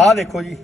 ਆਹ ਦੇਖੋ ਜੀ,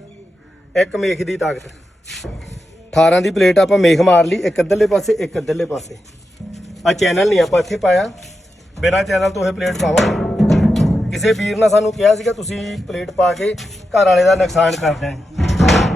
ਇੱਕ ਮੇਖ ਦੀ ਤਾਕਤ। 18 ਦੀ ਪਲੇਟ ਆਪਾਂ ਮੇਖ ਮਾਰ ਲਈ, ਇੱਕ ਅੱਧਰਲੇ ਪਾਸੇ, ਇੱਕ ਅੱਧਰਲੇ ਪਾਸੇ। ਆ ਚੈਨਲ ਨਹੀਂ ਆਪਾਂ ਇੱਥੇ ਪਾਇਆ। ਬਿਨਾਂ ਚੈਨਲ ਤੋਂ ਇਹ ਪਲੇਟ ਪਾਵਾਂਗੇ। ਕਿਸੇ ਵੀਰ ਨੇ ਸਾਨੂੰ ਕਿਹਾ ਸੀਗਾ, ਤੁਸੀਂ ਪਲੇਟ ਪਾ ਕੇ ਘਰ ਵਾਲੇ ਦਾ ਨੁਕਸਾਨ ਕਰਦੇ ਆ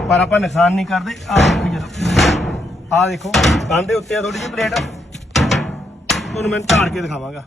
ਪਰ ਆਪਾਂ ਨੁਕਸਾਨ ਨਹੀਂ ਕਰਦੇ। ਆ ਦੇਖੋ ਜਰਾ ਆ ਦੇਖੋ ਕੰਨ ਦੇ ਉੱਤੇ ਆ ਥੋੜੀ ਜਿਹੀ ਪਲੇਟ। ਤੁਹਾਨੂੰ ਮੈਂ ਝਾੜ ਕੇ ਦਿਖਾਵਾਂਗਾ।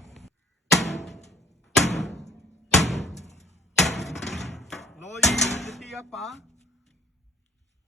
ਦਿੱਤੀ ਆਪਾਂ।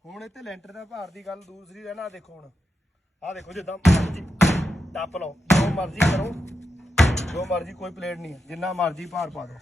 ਹੁਣ ਇੱਥੇ ਲੈਂਟਰ ਦਾ ਭਾਰ ਦੀ ਗੱਲ ਦੂਸਰੀ ਹੈ ਨਾ ਦੇਖੋ ਹੁਣ। ਆਹ ਦੇਖੋ ਜਿੱਦਾਂ ਮਰਜ਼ੀ ਟੱਪ ਲਓ, ਜੋ ਮਰਜ਼ੀ ਕਰੋ, ਜੋ ਮਰਜ਼ੀ, ਕੋਈ ਪਲੇਟ ਨਹੀਂ ਹੈ। ਜਿੰਨਾ ਮਰਜ਼ੀ ਭਾਰ ਪਾ ਦਿਓ।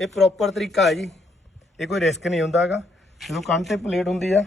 ਇਹ ਪ੍ਰੋਪਰ ਤਰੀਕਾ ਹੈ ਜੀ। ਇਹ ਕੋਈ ਰਿਸਕ ਨਹੀਂ ਹੁੰਦਾ ਹੈਗਾ। ਜਦੋਂ ਕੰਨ ਤੇ ਪਲੇਟ ਹੁੰਦੀ ਆ,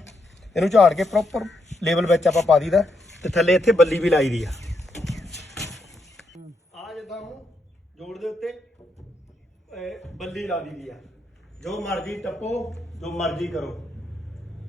ਇਹਨੂੰ ਝਾੜ ਕੇ ਪ੍ਰੋਪਰ ਲੈਵਲ ਵਿੱਚ ਆਪਾਂ ਪਾ ਦਈਦਾ। ਤੇ ਥੱਲੇ ਇੱਥੇ ਬੱਲੀ ਵੀ ਲਾਈ ਦੀ ਆ। ਆ ਜਿੱਦਾਂ ਹੁਣ ਜੋੜ ਦੇ ਉੱਤੇ ਬੱਲੀ ਲਾ ਦੀ ਆ। ਜੋ ਮਰਜ਼ੀ ਟੱਪੋ ਜੋ ਮਰਜ਼ੀ ਕਰੋ।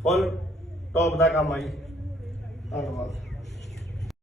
ਫੁੱਲ ਟੌਪ ਦਾ ਕੰਮ ਆ ਜੀ। ਧੰਨਵਾਦ।